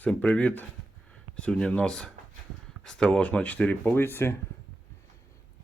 Всім привіт! Сьогодні у нас стелаж на 4 полиці.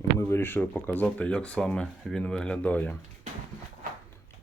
І ми вирішили показати, як саме він виглядає.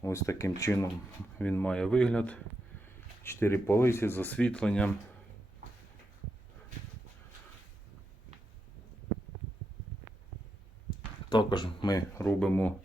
Ось таким чином він має вигляд. 4 полиці з освітленням. Також ми робимо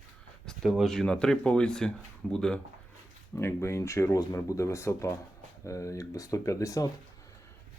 стелажі на 3 полиці. Буде якби інший розмір, буде висота якби 150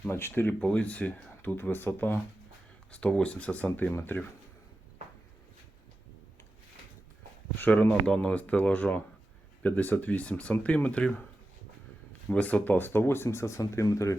на 4 полиці. Тут висота 180 см. Ширина даного стелажа 58 см, висота 180 см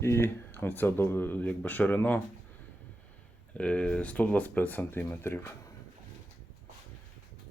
і оця якби ширина е, 125 см.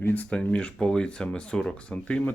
Відстань між полицями 40 см.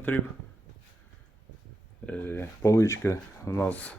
Е, Полички у нас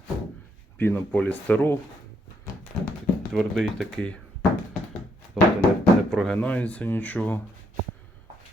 пінополістирол, твердий такий, тобто не, не прогинається нічого.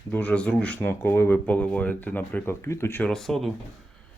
Дуже зручно, коли ви поливаєте, наприклад, квіту чи розсаду.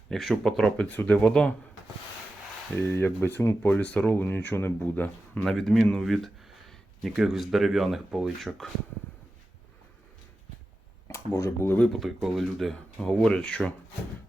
Якщо потрапить сюди вода, і якби цьому полістиролу нічого не буде. На відміну від якихось дерев'яних поличок. Бо вже були випадки, коли люди говорять, що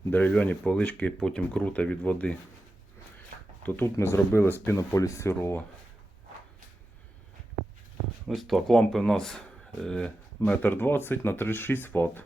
дерев'яні полички потім круто від води. То тут ми зробили з пінополістирола. Ось так, лампи у нас е, метр двадцять на 36 Вт.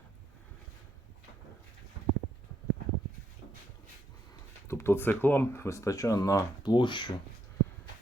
Тобто цих ламп вистачає на площу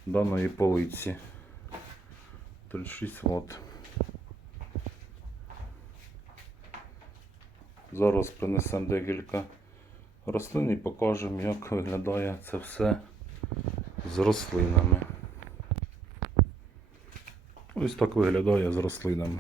даної полиці. 36 Вт. Зараз принесемо декілька рослин і покажемо, як виглядає це все з рослинами. Ось так виглядає з рослинами.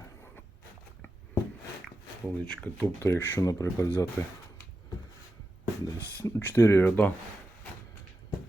Полички. Тобто, якщо, наприклад, взяти десь 4 ряда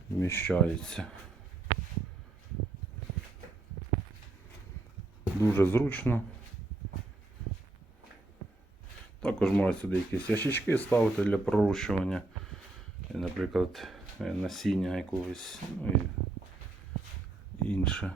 вміщається. Дуже зручно. Також можна сюди якісь ящички ставити для пророщування, наприклад, е, насіння якогось ну, і інше.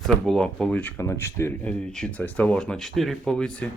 Це була поличка на 4, е, чи це стелаж на 4 полиці.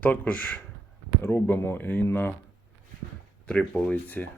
Також робимо і на 3 полиці.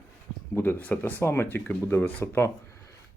Буде все те саме, тільки буде висота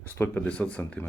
150 см.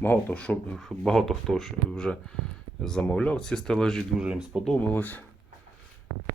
Багато, що, багато хто вже замовляв ці стелажі, дуже їм сподобалось.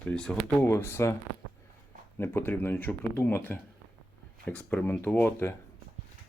Тобто готове все. Не потрібно нічого придумати, експериментувати.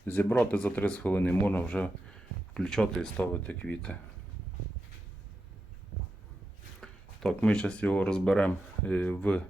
Зібрати за 30 хвилин можна вже включати і ставити квіти. Так, ми зараз його розберемо е, в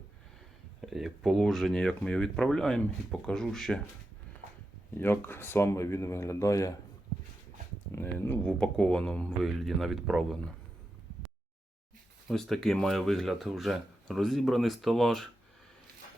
е, положенні, як ми його відправляємо, і покажу ще, як саме він виглядає ну, в упакованому вигляді на відправлено. Ось такий має вигляд вже розібраний стелаж,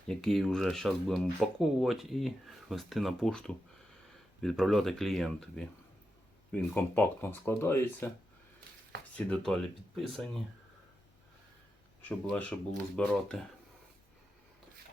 який вже зараз будемо упаковувати і вести на пошту, відправляти клієнтові. Він компактно складається, всі деталі підписані, щоб легше було збирати.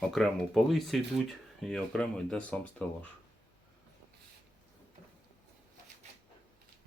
Окремо полиці йдуть і окремо йде сам стелаж.